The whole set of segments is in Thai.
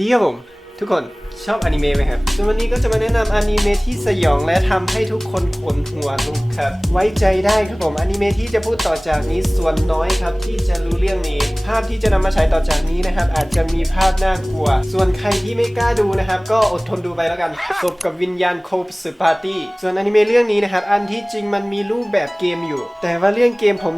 ดีครับผม ทุกคนชอบอนิเมะไหมครับส่วนวันนี้ก็จะมาแนะนำอนิเมะที่สยองและทำให้ทุกคนขนหัวลุกครับ ไว้ใจได้ครับผมอนิเมะที่จะพูดต่อจากนี้ส่วนน้อยครับที่จะรู้เรื่องนี้ ภาพที่จะนำมาฉายต่อจากนี้นะครับ อาจจะมีภาพน่ากลัว ส่วนใครที่ไม่กล้าดูนะครับ ก็อดทนดูไปแล้วกันศพกับวิญญาณโคบสืปาร์ตี้ส่วนอนิเมะเรื่องนี้นะครับอันที่จริงมันมีรูปแบบเกมอยู่ แต่ว่าเรื่องเกมผม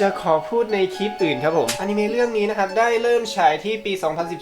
จะขอพูดในคลิปอื่นครับผมอนิเมะเรื่องนี้นะครับได้เริ่มฉายที่ปี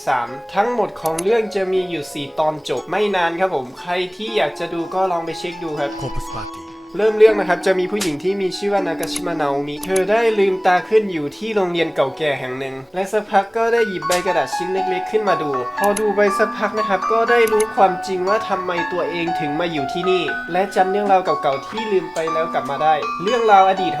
2013 ทั้งหมดของเรื่องจะมีอยู่4ตอนจบไม่นานครับผม ใครที่อยากจะดูก็ลองไปเช็คดูครับ Corpus Party เริ่มเรื่องนะครับ จะมีผู้หญิงที่มีชื่อว่านากาชิมะนาโอมิ เธอได้ลืมตาขึ้นอยู่ที่โรงเรียนเก่าแก่แห่งหนึ่ง และสักพักก็ได้หยิบใบกระดาษชิ้นเล็กๆ ขึ้นมาดู พอดูไปสักพักนะครับ ก็ได้รู้ความจริงว่าทำไมตัวเองถึงมาอยู่ที่นี่ และจำเรื่องราวเก่าๆที่ลืมไปแล้วกลับมาได้ เรื่องราวอดีตข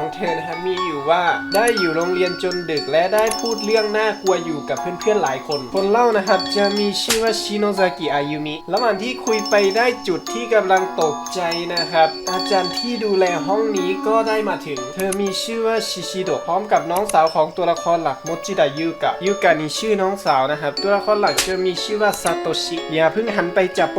องเธอนะครับมีอยู่ว่าได้อยู่โรงเรียนจนดึกและได้พูดเรื่องน่ากลัวอยู่กับเพื่อนๆหลายคน คนเล่านะครับจะมีชื่อว่าชิโนซากิอายุมิ ระหว่างที่คุยไปได้จุดที่กำลังตกใจนะครับ อาจารย์ที่ดูแลห้องนี้ก็ได้มาถึง เธอมีชื่อว่าชิชิโดะพร้อมกับน้องสาวของตัวละครหลักโมจิดะยูกะยูกะนี่ชื่อน้องสาวนะครับ ตัวละครหลักจะมีชื่อว่าซาโตชิอย่าเพิ่งหันไปจับโป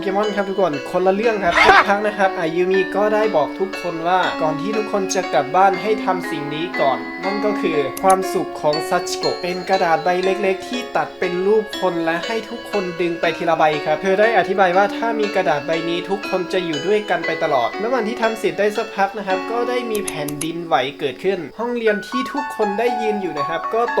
เกมอนครับทุกคนคนละเรื่องครับทุกครั้งนะครับอายุมิก็ได้บอกทุกคนว่าก่อนที่ทุกคนจะกลับบ้านให้ทำสิ่งนี้ก่อน นั่นก็คือความสุขของซัชิโกะเป็นกระดาษใบเล็ก ๆ ที่ตัดเป็นรูปคนและให้ทุกคนดึงไปทีละใบครับเธอได้อธิบายว่าถ้ามีกระดาษใบนี้ทุกคนจะอยู่ด้วยกันไปตลอดระหว่างที่ทำเสร็จได้สักพักนะครับ ก็ได้มีแผ่นดินไหวเกิดขึ้น ห้องเรียนที่ทุกคนได้ยืนอยู่นะครับ ก็ต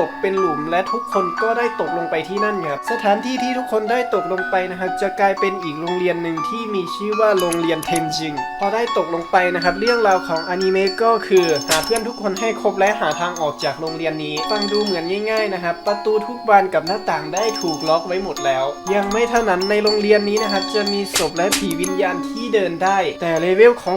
กเป็นหลุมและทุกคนก็ได้ตกลงไปที่นั่นครับสถานที่ที่ทุกคนได้ตกลงไปนะครับ จะกลายเป็นอีกโรงเรียนหนึ่งที่มีชื่อว่าโรงเรียนเทนจิงพอได้ตกลงไปนะครับ เรื่องราวของอนิเมะก็คือหาเพื่อนทุกคนให้ครบและหาทางออกจากโรงเรียนนี้ ฟังดูเหมือนง่ายๆนะครับ ประตูทุกบานกับหน้าต่างได้ถูกล็อกไว้หมดแล้ว ยังไม่เท่านั้นในโรงเรียนนี้นะครับจะมีศพและผีวิญญาณที่เดินได้ แต่เลเวลของ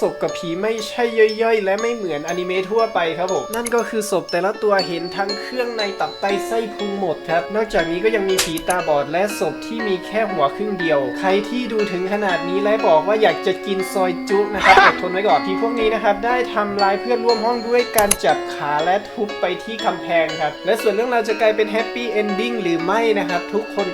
ศพกับผีไม่ใช่ย่อยๆ และไม่เหมือนอนิเมะทั่วไปครับผม นั่นก็คือศพแต่ละตัวเห็นทั้งเครื่องในตับไตไส้พุงหมดครับ นอกจากนี้ก็ยังมีผีตาบอดและศพที่มีแค่หัวครึ่งเดียว ใครที่ดูถึงขนาดนี้และบอกว่าอยากจะกินซอยจุนะครับอดทนไว้ก่อนที่พวกนี้นะครับได้ทำลายเพื่อนร่วมห้องด้วยการจับขาและทุบไปที่กำแพงครับ และส่วนเรื่องราวจะกลายเป็นแฮปปี้เอนดิ้งหรือไม่นะครับ ทุกคน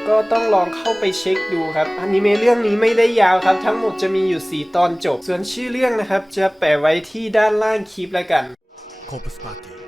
ก็ต้องลองเข้าไปเช็คดูครับอนิเมะเรื่องนี้ไม่ได้ยาวครับ ทั้งหมดจะมีอยู่ 4 ตอนจบ ส่วนชื่อเรื่องนะครับจะแปะไว้ที่ด้านล่างคลิปแล้วกัน โคปสปาร์ตี้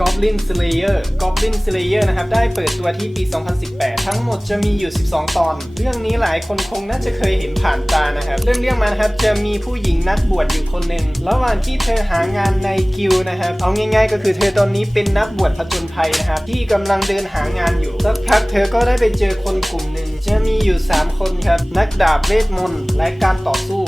Goblin Slayer Goblin Slayer นะครับ ได้เปิดตัวที่ปี 2018 ทั้งหมดจะมีอยู่ 12 ตอน เรื่องนี้หลายคนคงน่าจะเคยเห็นผ่านตานะครับ เรื่องเรื่องมานะครับ จะมีผู้หญิงนักบวชอยู่คนหนึ่ง ระหว่างที่เธอหางานในกิลนะครับ เอาง่ายๆ ก็คือเธอตอนนี้เป็นนักบวชผจญภัยนะครับ ที่กำลังเดินหางานอยู่ สักพักเธอก็ได้ไปเจอคนกลุ่มหนึ่ง จะมีอยู่ 3 คนครับ นักดาบเวทมนต์และการต่อสู้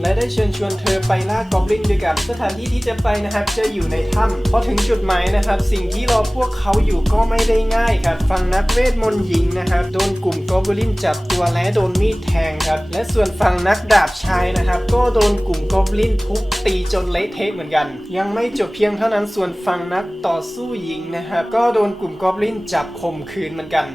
และได้เชิญชวนเธอไปล่ากอบลินด้วยกัน สถานที่ที่จะไปนะครับ จะอยู่ในถ้ำพอถึงจุดหมายนะครับ สิ่งที่รอพวกเขาอยู่ก็ไม่ได้ง่ายครับฝั่งนักเวทมนต์หญิงนะครับโดนกลุ่มกอบลินจับตัวและโดนมีดแทงครับและส่วนฝั่งนักดาบชายนะครับ ก็โดนกลุ่มกอบลินทุบตีจนเละเทะเหมือนกัน ยังไม่จบเพียงเท่านั้นส่วนฝั่งนักต่อสู้หญิงนะครับก็โดนกลุ่มกอบลินจับข่มขืนเหมือนกัน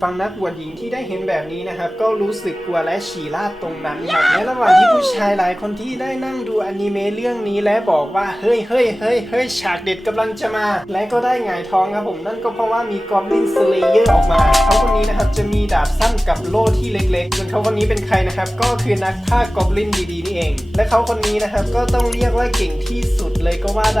ฝั่งนักบวชหญิงที่ได้เห็นแบบนี้นะครับก็รู้สึกกลัวและฉี่ราดตรงนั้นครับและระหว่างที่ผู้ชายหลายคนที่ได้นั่งดูอนิเมะเรื่องนี้และบอกว่าเฮ้ยเฮ้ยเฮ้ยเฮ้ยฉากเด็ดกำลังจะมา และก็ได้หงายท้องครับผม นั่นก็เพราะว่ามีกอบลินสเลเยอร์ออกมา เขาคนนี้นะครับจะมีดาบสั้นกับโล่ที่เล็กๆส่วนเขาคนนี้เป็นใครนะครับ ก็คือนักฆ่ากอบลินดีๆนี่เอง และเขาคนนี้นะครับก็ต้องเรียกว่าเก่งที่ สุดเลยก็ว่าไ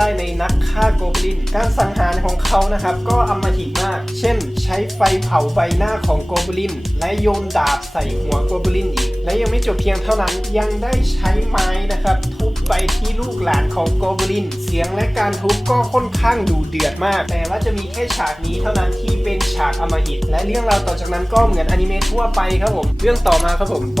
ด้ในนักฆ่าโกบลิน การสังหารของเขานะครับ ก็อำมหิตมาก เช่น ใช้ไฟเผาใบหน้าของโกบลิน และโยนดาบใส่หัวโกบลินอีก และยังไม่จบเพียงเท่านั้นยังได้ใช้ไม้นะครับทุบไปที่ลูกหลานของโกบลิน เสียงและการทุบก็ค่อนข้างดูเดือดมาก แต่ว่าจะมีแค่ฉากนี้เท่านั้นที่เป็นฉากอำมหิต และเรื่องราวต่อจากนั้นก็เหมือนอนิเมะทั่วไปครับผม เรื่องต่อมาครับผมป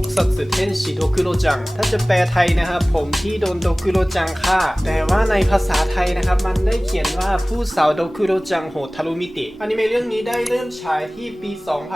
กสัตสึเทนชิโดคุโรจัง ถ้าจะแปลไทยนะครับผมที่โดนโดคุโรจังฆ่าแต่ว่าในภาษาไทยนะครับ มันได้เขียนว่าผู้สาวโดคุโรจังโหดทารุมิติอนิเมะเรื่องนี้ได้เริ่มฉายที่ปี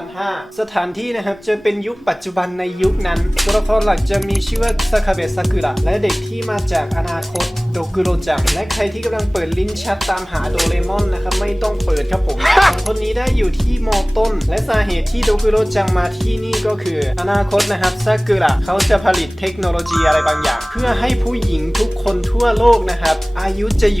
2005 สถานที่นะครับจะเป็นยุคปัจจุบันในยุคนั้นตัวละครหลักจะมีชื่อว่าซาคาเบะซากุระและเด็กที่มาจากอนาคตโดคุโรจังและใครที่กำลังเปิดลิ้นชักตามหาโดเรมอนนะครับไม่ต้องเปิดครับผมสองคนนี้ได้อยู่ที่มอต้น และสาเหตุที่โดคุโรจังมาที่นี่ก็คือ อนาคตนะครับซากุระเขาจะผลิตเทคโนโลยีอะไรบางอย่าง เพื่อให้ผู้หญิงทุกคนทั่วโลกนะครับ อายุจะห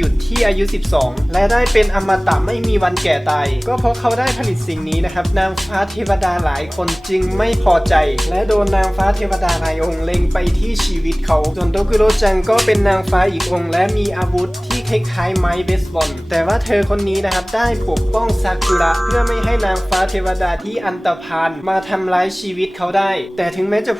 ยุดที่อายุ 12 และได้เป็นอมตะไม่มีวันแก่ตาย ก็เพราะเขาได้ผลิตสิ่งนี้นะครับ นางฟ้าเทวดาหลายคนจึงไม่พอใจ และโดนนางฟ้าเทวดาหลายองค์เล็งไปที่ชีวิตเขา ส่วนโตคุโรจังก็เป็นนางฟ้าอีกองค์ และมีอาวุธที่คล้ายๆไม้เบสบอล แต่ว่าเธอคนนี้นะครับได้ปกป้องซากุระเพื่อไม่ให้นางฟ้าเทวดาที่อันตรพานมาทำร้ายชีวิตเขาได้ แต่ถึงแม้จะ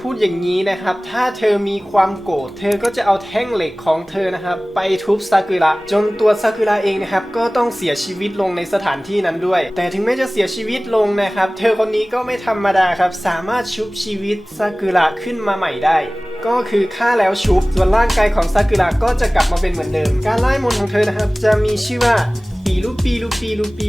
พูดอย่างนี้นะครับ ถ้าเธอมีความโกรธ เธอก็จะเอาแท่งเหล็กของเธอนะครับไปทุบซากุระจนตัวซากุระเองนะครับก็ต้องเสียชีวิตลงในสถานที่นั้นด้วย แต่ถึงแม้จะเสียชีวิตลงนะครับเธอคนนี้ก็ไม่ธรรมดาครับสามารถชุบชีวิตซากุระขึ้นมาใหม่ได้ก็คือฆ่าแล้วชุบ ส่วนร่างกายของซากุระก็จะกลับมาเป็นเหมือนเดิม การไล่มนต์ของเธอนะครับ จะมีชื่อว่า ปีลูปีลูปีลูปี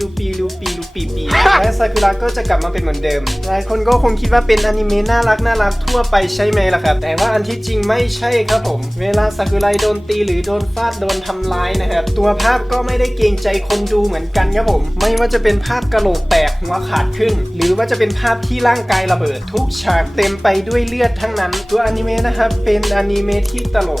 ลูปีลูปีลูปีปีและซากุระก็จะกลับมาเป็นเหมือนเดิม หลายคนก็คงคิดว่าเป็นอนิเมะน่ารักน่ารักทั่วไปใช่ไหมล่ะครับ แต่ว่าอันที่จริงไม่ใช่ครับผม เวลาซากุระโดนตีหรือโดนฟาดโดนทำร้ายนะครับ ตัวภาพก็ไม่ได้เกรงใจคนดูเหมือนกันครับผม ไม่ว่าจะเป็นภาพกระโหลกแตกหัวขาดขึ้น หรือว่าจะเป็นภาพที่ร่างกายระเบิด ทุกฉากเต็มไปด้วยเลือดทั้งนั้น ตัวอนิเมะนะครับเป็นอนิเมะที่ตลก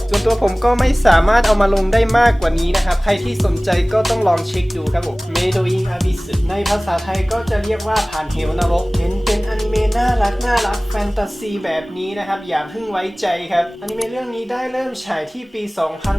ส่วนตัวผมก็ไม่สามารถเอามาลงได้มากกว่านี้นะครับใครที่สนใจก็ต้องลองเช็คดูครับผมเมโดอิงอาบิสในภาษาไทยก็จะเรียกว่าผ่านเหวนรกเห็นเป็นอนิเมะน่ารักน่ารักแฟนตาซีแบบนี้นะครับ อย่าเพิ่งไว้ใจครับอนิเมะเรื่องนี้ได้เริ่มฉายที่ปี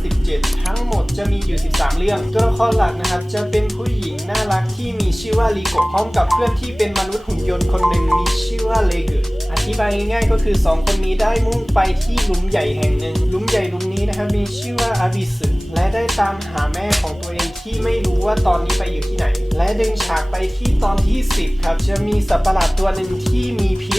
2017 ทั้งหมดจะมีอยู่ 13 เรื่อง ตัวละครหลักนะครับ จะเป็นผู้หญิงน่ารักที่มีชื่อว่าลีโกพร้อมกับเพื่อนที่เป็นมนุษย์หุ่นยนต์คนหนึ่งมีชื่อว่าเลเกอ อธิบายง่ายๆก็คือ 2 คนนี้ได้มุ่งไปที่หลุมใหญ่แห่งหนึ่งหลุมใหญ่หลุมนี้นะครับมีชื่อว่าอาบิสึและได้ตามหาแม่ของตัวเองที่ไม่รู้ว่าตอนนี้ไปอยู่ที่ไหน และดึงฉากไปที่ตอนที่ 10 ครับจะมีสัตว์ประหลาดตัวหนึ่งที่มีพิ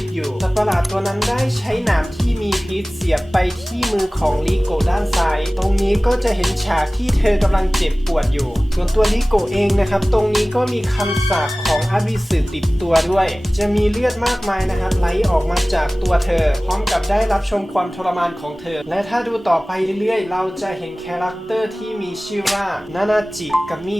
ษอยู่ สัตว์ประหลาดตัวนั้นได้ใช้หนามที่มีพิษเสียบไปที่มือของลิโกด้านซ้าย ตรงนี้ก็จะเห็นฉากที่เธอกำลังเจ็บปวดอยู่ ส่วนตัวลิโกเองนะครับ ตรงนี้ก็มีคำสาปของอาบิสึติดตัวด้วย จะมีเลือดมากมายนะครับไหลออกมาจากตัวเธอ พร้อมกับได้รับชมความทรมานของเธอ และถ้าดูต่อไปเรื่อยๆ เราจะเห็นคาแรคเตอร์ที่มีชื่อว่านานาจิกับมิ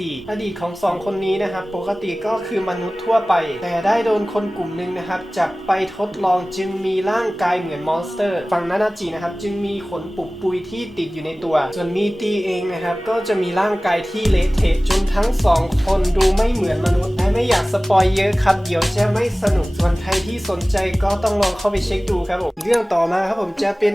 ติอดีตของสองคนนี้นะครับ ปกติก็คือมนุษย์ทั่วไป แต่ได้โดนคนกลุ่มหนึ่งนะครับ จับไปทดลองจึงมีร่างกายเหมือนมอนสเตอร์ ฝั่งนานาจินะครับ จึงมีขนปุกปุยที่ติดอยู่ในตัว ส่วนมิติเองนะครับ ก็จะมีร่างกายที่เละเทะจนทั้งสองคนดูไม่เหมือนมนุษย์และไม่อยากสปอยเยอะครับเดี๋ยวจะไม่สนุกส่วนใครที่สนใจก็ต้องลองเข้าไปเช็คดูครับผม เรื่องต่อมาครับผมจะเป็น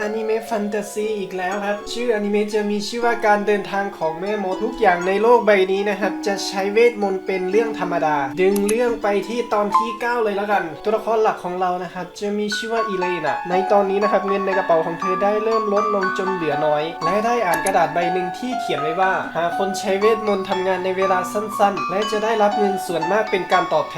อนิเมะแฟนตาซีอีกแล้วครับ ชื่ออนิเมะจะมีชื่อว่าการเดินทางของแม่มดทุกอย่างในโลกใบนี้นะครับ จะใช้เวทมนต์เป็นเรื่องธรรมดา ดึงเรื่องไปที่ตอนที่ 9 เลยแล้วกัน ตัวละครหลักของเรานะครับจะมีชื่อว่าอีเลนะในตอนนี้นะครับเงินในกระเป๋าของเธอได้เริ่มลดลงจนเหลือน้อย และได้อ่านกระดาษใบหนึ่งที่เขียนไว้ว่า หากคนใช้เวทมนต์ทำงานในเวลาสั้นๆ และจะได้รับเงินส่วนมากเป็นการตอบแท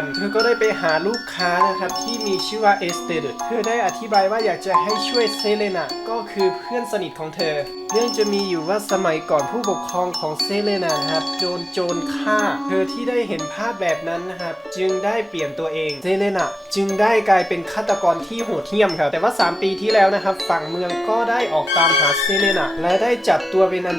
น เธอก็ได้ไปหาลูกค้านะครับที่มีชื่อว่าเอสเตดเธอได้อธิบายว่าอยากจะให้ช่วยเซเลนาก็คือเพื่อนสนิทของเธอ เรื่องจะมีอยู่ว่าสมัยก่อนผู้ปกครองของเซเลนานะครับโดนโจรฆ่า เธอที่ได้เห็นภาพแบบนั้นนะครับจึงได้เปลี่ยนตัวเองเซเลนาจึงได้กลายเป็นฆาตกรที่โหดเหี้ยมครับ แต่ว่า 3 ปีที่แล้วนะครับ ฝั่งเมืองก็ได้ออกตามหาเซเลนาและได้จับตัวเป็นอัน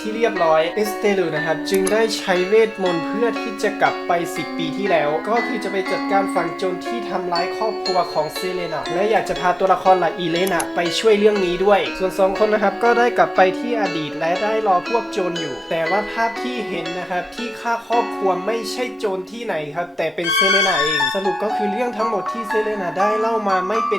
ที่เรียบร้อยเอสเตลูนะครับจึงได้ใช้เวทมนต์เพื่อที่จะกลับไป 10 ปีที่แล้ว ก็คือจะไปจัดการฝั่งโจรที่ทำร้ายครอบครัวของเซเลนาและอยากจะพาตัวละครหลักอีเลนาไปช่วยเรื่องนี้ด้วย ส่วนสองคนนะครับก็ได้กลับไปที่อดีตและได้รอพวกโจรอยู่ แต่ว่าภาพที่เห็นนะครับที่ฆ่าครอบครัวไม่ใช่โจรที่ไหนครับ แต่เป็นเซเลนาเอง สรุปก็คือเรื่องทั้งหมดที่เซเลนาได้เล่ามาไม่เป็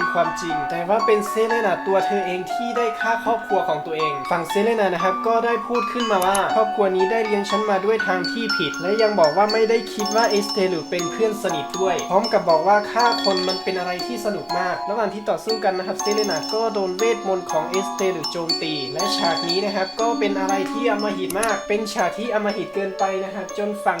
นความจริง แต่ว่าเป็นเซเลนาตัวเธอเองที่ได้ฆ่าครอบครัวของตัวเอง ฝั่งเซเลนานะครับก็ได้พูดขึ้นมาว่า ครอบครัวนี้ได้เลี้ยงฉันมาด้วยทางที่ผิด และยังบอกว่าไม่ได้คิดว่าเอสเตลูเป็นเพื่อนสนิทด้วย พร้อมกับบอกว่าฆ่าคนมันเป็นอะไรที่สนุกมาก ระหว่างที่ต่อสู้กันนะครับเซเลนาก็โดนเวทมนต์ของเอสเตลูโจมตี และฉากนี้นะครับก็เป็นอะไรที่อมหิตมาก เป็นฉากที่อมหิตเกินไปนะครับ จนฝั่ง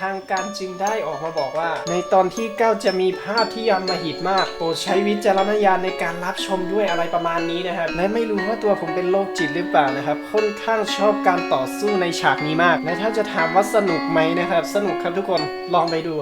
ทางการจึงได้ออกมาบอกว่า ในตอนที่ 9 จะมีภาพที่อมหิตมากโปรดใช้วิจารณญาณในการรับชมด้วยอะไรประมาณนี้นะครับ และไม่รู้ว่าตัวผมเป็นโรคจิตหรือเปล่านะครับ ค่อนข้างชอบการต่อสู้ในฉากนี้มาก และถ้าจะถามว่าสนุกไหมนะครับ สนุกครับทุกคนลองไปดู